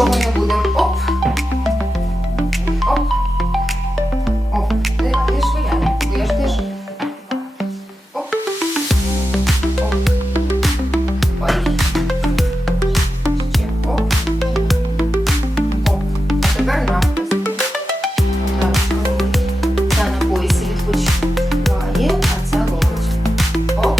সময়ে বলে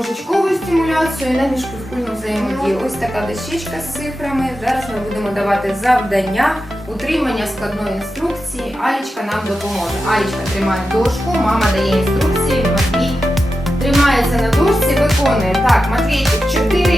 мозочковою стимуляцію, на міжкускульну взаємодію. Ось така дощечка з цифрами. Зараз ми будемо давати завдання утримання складної інструкції. Алічка нам допоможе. Алічка тримає дошку, мама дає інструкції, Матвій тримається на дошці, виконує. Так, Матвійчик 4.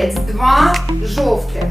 молодець. Два жовте.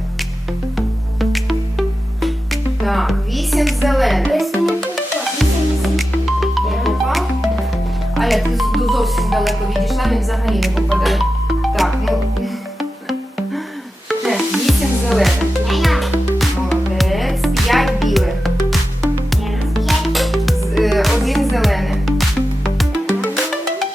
Так, вісім зелених. Аля, ти зовсім далеко відійшла, він взагалі не попадає.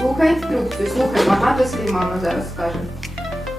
Слухай інструкцію, слухай, багато слів мама зараз скаже.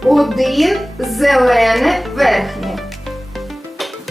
Один зелене верхнє.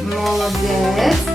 Молодець.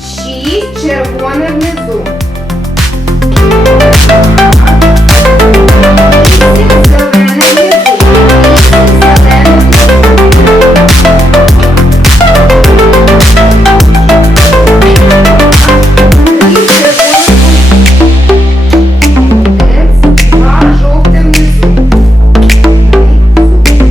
Шість червоне внизу.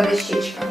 права дещечка?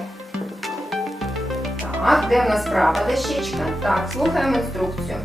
Так, де в нас права дощечка? Так, слухаємо інструкцію.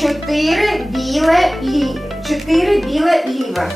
Чотири біле, лі... Чотири біле ліве.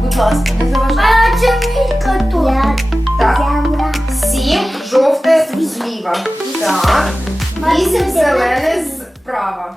Будь ласка, не заважай. А чорний коток. Так. Сім жовте зліва. Так. Вісім зелене справа.